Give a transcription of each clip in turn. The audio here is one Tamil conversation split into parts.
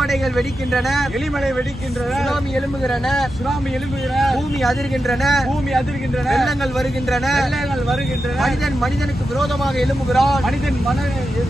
எரிமலைகள் வெடிக்கின்றன. எலிமலை வெடிக்கின்றன. சுனாமி எழும்புகிறன. சுனாமி எழும்புகிற. பூமி அதிர்கின்றன. பூமி அதிர்கின்றன. வெள்ளங்கள் வருகின்றன. வெள்ளங்கள் வருகின்றன. மனிதன் மனிதனுக்கு விரோதமாக எழும்புகிறான். மனிதன் மன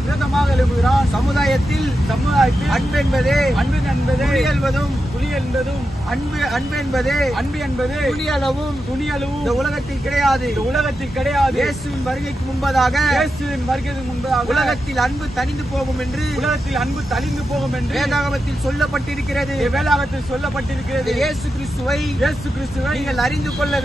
விரோதமாக எழும்புகிறான். சமுதாயத்தில் சமுதாயத்தில் அன்பு என்பதே அன்பு என்பது துணியல்வதும் துணி என்பதும் அன்பு அன்பு என்பதே அன்பு என்பது துணியளவும் துணியளவும் இந்த உலகத்தில் கிடையாது. இந்த உலகத்தில் கிடையாது. இயேசுவின் வருகைக்கு முன்பதாக இயேசுவின் வருகைக்கு முன்பதாக உலகத்தில் அன்பு தணிந்து போகும் என்று உலகத்தில் அன்பு தழிந்து போகும் என்று வேதாகமத்தில் சொல்லப்பட்டிருக்கிறது. வேளாகத்தில் சொல்லப்பட்டிருக்கிறது. இயேசு கிறிஸ்துவை இயேசு கிறிஸ்துவை நீங்கள் அறிந்து கொள்ள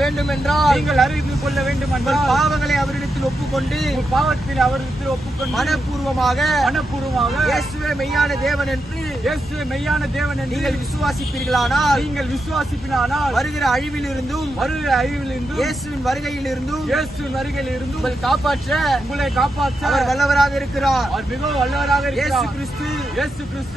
வேண்டும் என்றால் நீங்கள் அறிந்து கொள்ள வேண்டும் என்றால் பாவங்களை அவரிடத்தில் ஒப்புக்கொண்டு பாவத்தில் அவருக்கு ஒப்புக்கொண்டு மனப்பூர்வமாக மனப்பூர்வமாக இயேசுவே மெய்யான தேவன் என்று இயேசு மெய்யான தேவன் என்று நீங்கள் விசுவாசிப்பீர்களானால் நீங்கள் விசுவாசிப்பினானால் வருகிற அழிவில் இருந்தும் வருகிற அறிவில் இருந்தும் இயேசுவின் வருகையில் இருந்தும் இயேசுவின் வருகையில் இருந்தும் உங்களை காப்பாற்ற உங்களை காப்பாற்ற அவர் வல்லவராக இருக்கிறார். அவர் மிகவும் வல்லவராக இயேசு கிறிஸ்து. இயேசு கிறிஸ்து.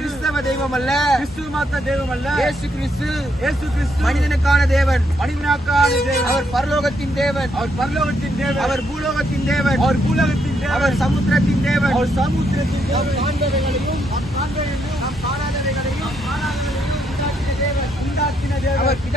கிறிஸ்தவ தெய்வம் அல்ல கிறிஸ்து மாத்த தெய்வம் அல்ல இயேசு கிறிஸ்து. இயேசு கிறிஸ்து. மனிதனுக்கான தேவன். மனிதனாக்கான தேவன். அவர் பரலோகத்தின் தேவன். அவர் பரலோகத்தின் தேவன். அவர் பூலோகத்தின் தேவன். அவர் பூலகத்தின் தேவன். அவர் சமுத்திரத்தின் தேவன். அவர் சமுத்திரத்தின் தேவன்.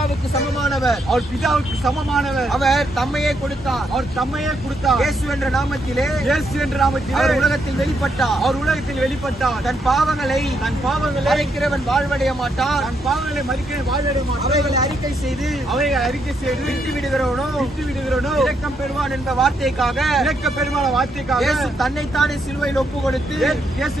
பிதாவுக்கு சமமானவர். அவர் பிதாவுக்கு சமமானவர். அவர் தம்மையே கொடுத்தார். அவர் தம்மையே கொடுத்தார். இயேசு என்ற நாமத்திலே இயேசு என்ற நாமத்தில் அவர் உலகத்தில் வெளிப்பட்டார். அவர் உலகத்தில் வெளிப்பட்டார். தன் பாவங்களை தன் பாவங்களை அழைக்கிறவன் வாழ்வடைய மாட்டான். தன் பாவங்களை மறிக்க வாழிட மாட்டார் அவைகளை அறிக்கை செய்து அவைகளை அறிக்கை செய்து விட்டு விடுகிறவனோ விட்டு விடுகிறோனோ இரக்கம் பெறுவான் என்ற வார்த்தைக்காக இலக்க பெருமான வார்த்தைக்காக இயேசு தன்னைத்தானே சிலுவையில் ஒப்பு கொடுத்து இயே- இயேசு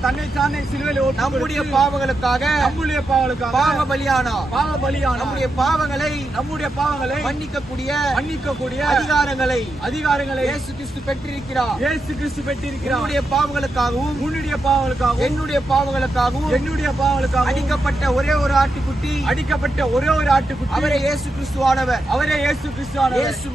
தன்னை தானே சிலுவையில் நம்முடைய பாவங்களுக்காக நம்முடைய பாவங்களுக்காக பாவ பலியானார். பாவ பலியான நம்முடைய பாவங்களை நம்முடைய பாவங்களை மன்னிக்கக்கூடிய மன்னிக்கக்கூடிய அதிகாரங்களை அதிகாரங்களை இயேசு கிறிஸ்து பெற்றிருக்கிறார். இயேசு கிறிஸ்து பெற்றிருக்கிறார். என்னுடைய பாவங்களுக்காகவும் உன்னுடைய பாவங்களுக்காகவும் என்னுடைய பாவங்களுக்காகவும் என்னுடைய பாவங்களுக்காகவும் அடிக்கப்பட்ட ஒரே ஒரு ஆட்டுக்குட்டி அடிக்கப்பட்ட ஒரே ஒரு ஆட்டுக்குட்டி அவரே இயேசு கிறிஸ்துவானவர் அவரே இயேசு கிறிஸ்துவானவர் இயேசு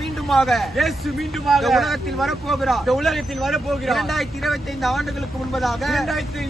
மீண்டுமாக இயேசு மீண்டுமாக உலகத்தில் வரப்போகிறார். இந்த உலகத்தில் வரப்போகிறார். இரண்டாயிரத்தி இருபத்தி ஐந்து ஆண்டுகளுக்கு முன்பதாக இரண்டாயிரத்தி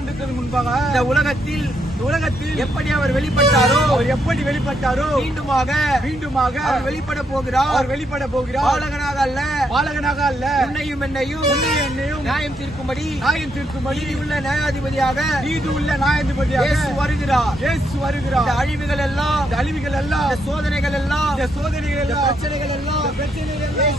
ஆண்டுக்கு முன்பாக இந்த உலகத்தில் இந்த உலகத்தில் எப்படி அவர் வெளிப்பட்டாரோ அவர் எப்படி வெளிப்பட்டாரோ மீண்டுமாக மீண்டுமாக அவர் வெளிப்பட போகிறார். அவர் வெளிப்பட போகிறார். பாலகனாக அல்ல. பாலகனாக அல்ல. உன்னையும் என்னையும் உன்னையும் என்னையும் நியாயம் தீர்க்கும்படி நியாயம் தீர்க்கும்படி நீதியுள்ள நியாயாதிபதியாக நீதி உள்ள நியாயாதிபதியாக இயேசு வருகிறார். இயேசு இந்த வருகிறார். அழிவுகள் எல்லாம் இந்த அழிவுகள் எல்லாம் இந்த சோதனைகள் எல்லாம் இந்த சோதனைகள் இந்த எல்லாம் பிரச்சனைகள் எல்லாம் இந்த பிரச்சனைகள் எல்லாம்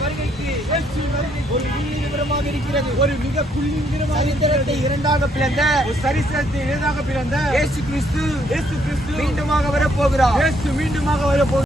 வருகைக்கு ஒரு விபரமாக இருக்கிறது ஒரு மிக குள்ளிங்கிரமாக சரித்திரத்தை இரண்டாக பிளந்த ஒரு சரித்திரத்தை எளிதாக பிறந்த இயேசு கிறிஸ்து இயேசு கிறிஸ்து மீண்டுமாக வரப்போகிறார். இயேசு மீண்டுமாக வரப்போகிறார்.